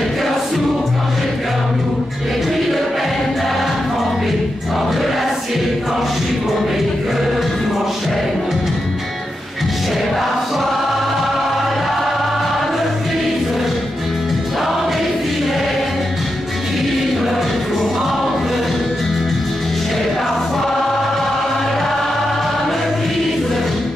el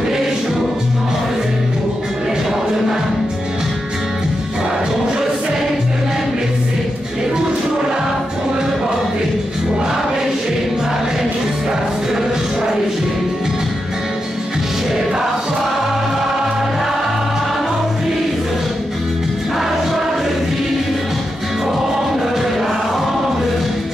Beijo.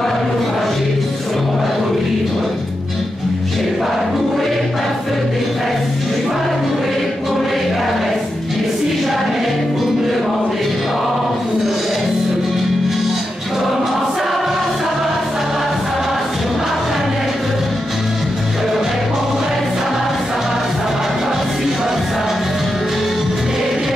Thank you.